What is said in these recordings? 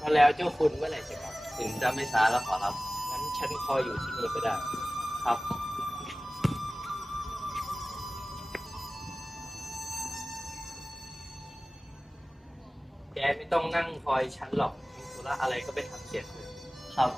มาแล้วเจ้าคุณเมื่อไหร่จะกลับถึงจะไม่ช้าแล้วขอรับ งั้นฉันคอยอยู่ที่นี่ก็ได้ ครับ แกไม่ต้องนั่งคอยฉันหรอกมีธุระอะไรก็ไปทำเสียเถอะครับ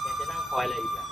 แกจะนั่งคอยอะไรอีกล่ะ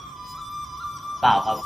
เปล่าครับ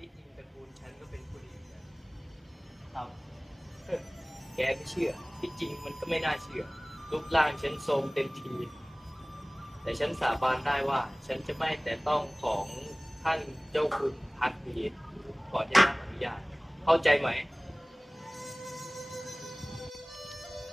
ที่จริงตระกูลฉันก็เป็นผู้ดีนะครับ แกไม่เชื่อ ที่จริงมันก็ไม่น่าเชื่อ รูปร่างฉันโทรมเต็มที แต่ฉันสาบานได้ว่า ฉันจะไม่แต่ต้องของท่านเจ้าคุณพัดวีดก่อนจะรับอนุญาต เข้าใจไหม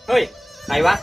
เฮ้ยใครวะ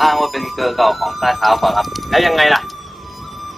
อ้างว่าเป็นเกลือเก่าของใต้เท้าขอรับ แล้วยังไงล่ะ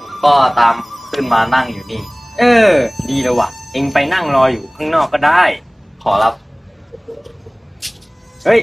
ผมก็ตามขึ้นมานั่งอยู่นี่ เออ ดีแล้ววะเองไปนั่งรออยู่ข้างนอกก็ได้ ขอรับ เฮ้ย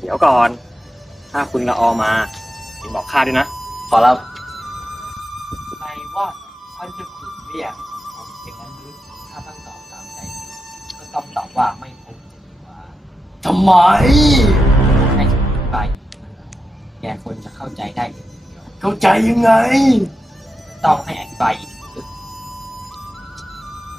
เดี๋ยวก่อน ถ้าคุณละออมาเองบอกข้าด้วยนะ ขอรับใครว่าท่านจะขุนเรียกผมอย่างนั้นหรือถ้าต้องตอบตามใจก็ต้องตอบว่าไม่พบจะดีกว่าทำไมให้ฉันอธิบายแกควรจะเข้าใจได้เองเข้าใจยังไง ต้องให้อธิบายอีก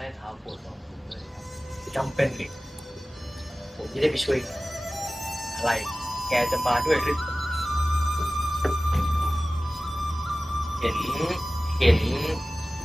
ใต้เท้าปวดบอกผมเลยครับจำเป็นหรือผมจะได้ไปช่วยงานอะไร แกจะมาด้วยหรือ เห็น เห็น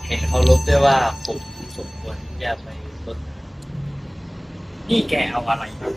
เห็นเขาลบด้วยว่าผมสมควรที่จะไปลดนี่แกเอาอะไรมา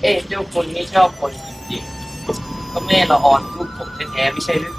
เอ๊ะเจ้าคนนี้ชอบคนจริงๆ ก็แม่ละออนลูกผมแท้ๆไม่ใช่หรือ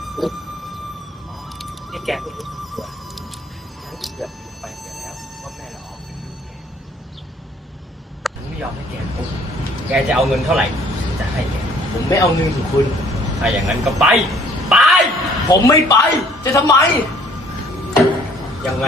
นี่แกก็รู้ ยอมให้แกพบแกจะเอาเงินเท่าไหร่ฉันจะให้แกผมไม่เอาเงินของคุณ ถ้าอย่างนั้นก็ไป ไป ผมไม่ไป จะทำไม ยังไง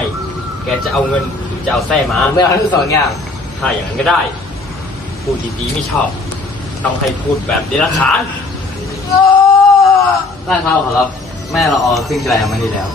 แกจะเอาเงินหรือจะเอาแส้มาไม่เอาทั้งสองอย่าง ถ้าอย่างนั้นก็ได้ พูดดีๆไม่ชอบ ต้องให้พูดแบบเดรัจฉานใต้เท้าขอรับ แม่เราออขึ้นแกลมานี่แล้ว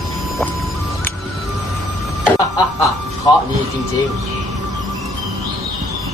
เคราะห์ดีจริง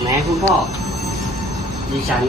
แม้คุณพ่อ ดิฉัน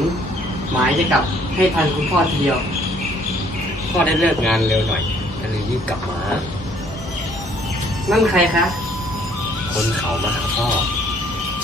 หมายจะกลับให้ทันคุณพ่อทีเดียวๆก็ได้เลิกงานเร็วหน่อยก็เลยรีบกลับมา นั่นใครคะ คนเขามาหาพ่อ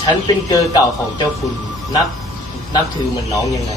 ฉันเป็นเกอเก่าของเจ้าคุณนับ นับถือเหมือนน้องยังไง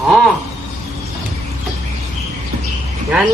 อ๋อ งั้น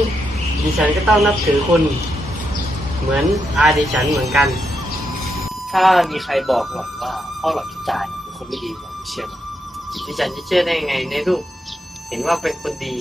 ดิฉันก็ต้องนับถือคุณ เหมือนอาดิฉันเหมือนกัน ถ้ามีใครบอกหล่อนว่าพ่อหล่อนพิจารณ์เป็นคนไม่ดีหล่อนเชื่อไหมดิฉันจะเชื่อได้ยังไงในรูปเห็นว่าเป็นคนดี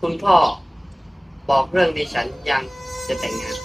คุณพ่อบอกเรื่องดิฉันยังจะแต่งงาน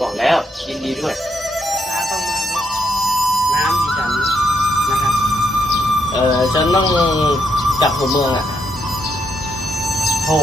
บอกแล้วยินดีด้วยน้าต้องมารดน้ำดิฉันนะครับ เออฉันต้องกลับหัวเมืองอะโธ่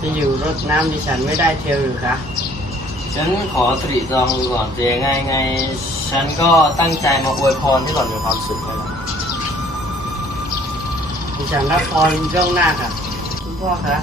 จะอยู่รดน้ำดิฉันไม่ได้เทียวหรือคะ ฉันขอตรีตรองดูก่อนเจไงไง ฉันก็ตั้งใจมาอวยพรให้หล่อนมีความสุขนะดิฉันรับพรล่วงหน้าค่ะคุณพ่อคะ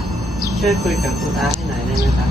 ช่วยคุยกับคุณอาให้หน่อยได้ไหมคะ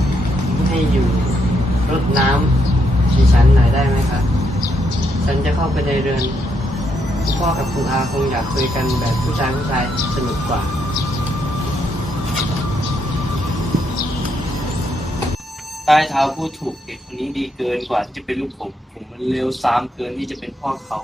ให้อยู่รดน้ำดิฉันหน่อยได้ไหมคะฉันจะเข้าไปในเรือนคุณพ่อกับคุณอาคงอยากคุยกันแบบผู้ชายผู้ชายสนุกกว่า ใต้เท้าพูดถูกเด็กคนนี้ดีเกินกว่าที่จะเป็นลูกผม ผมมันเลวซามเกินที่จะเป็นพ่อเขา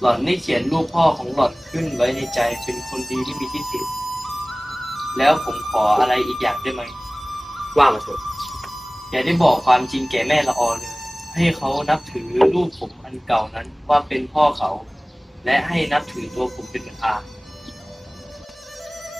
หล่อนได้เขียนรูปพ่อของหล่อนขึ้นไว้ในใจเป็นคนดีที่มีที่ติแล้วผมขออะไรอีกอย่างได้ไหมว่ามาเถอะอย่าได้บอกความจริงแก่แม่ละออเลย ให้เขานับถือรูปผมอันเก่านั้นว่าเป็นพ่อเขา และให้นับถือตัวผมเป็นเหมือนอา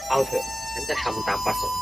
เอาเถอะ ฉันจะทำตามประสงค์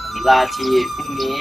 ผมลาทีพรุ่งนี้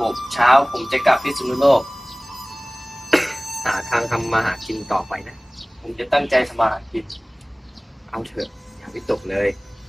หกเช้าผมจะกลับพิษณุโลก หาทางทำมาหากินต่อไปนะ ผมจะตั้งใจสมาหากิน เอาเถอะ อย่าวิตกเลย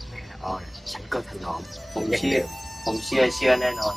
แม่ละออนฉันก็ถนอมผมอย่างเชื่อเดิมผมเชื่อเชื่อแน่นอน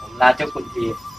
ผมลาเจ้าคุณทีค